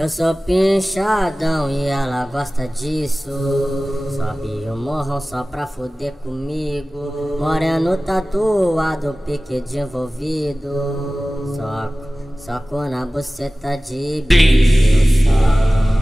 Eu sou pinchadão e ela gosta disso. Sobe o morrão só pra foder comigo. Moreno tatuado, pique de envolvido. Soco, soco na buceta de bicho.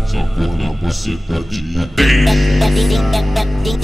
Soco na buceta de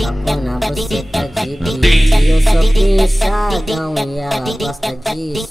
Soco na buceta de bicho. Eu sou pinchadão e ela gosta disso.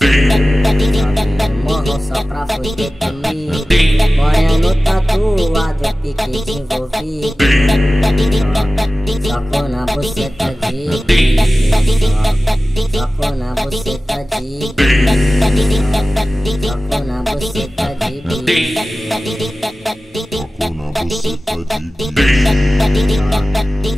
Sobe o morrão só pra foder comigo. Moreno tatuado, pique desenvolvido Soco na buceta de Soco na buceta de Soco na buceta de Soco na buceta de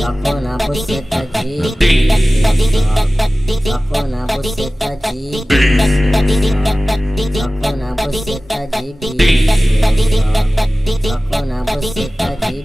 Soco na buceta de Soco na buceta de buceta de Soco na buceta de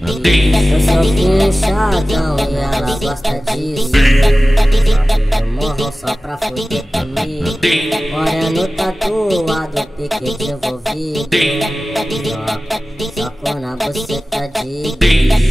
Eu sou pinchadão e ela gosta disso morro só pra foder comigo Moreno tatuado, pique desenvolvido Soco na buceta de Soco na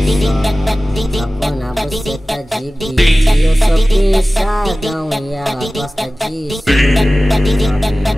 buceta de bicho Eu sou pinchadão e ela gosta disso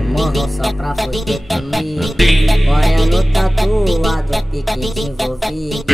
morro só pra foder comigo Moreno tatuado, pique desenvolvido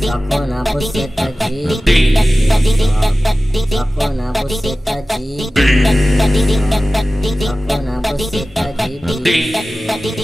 Soco na buceta de na buceta de Soco na buceta de Soco na buceta de Soco na buceta de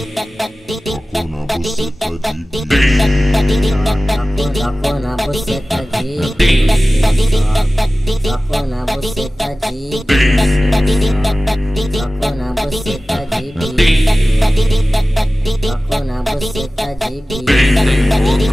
Soco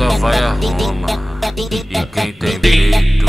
Boca vai a Roma. E quem tem peito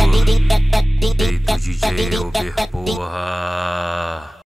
Peito DJ Uber, porra.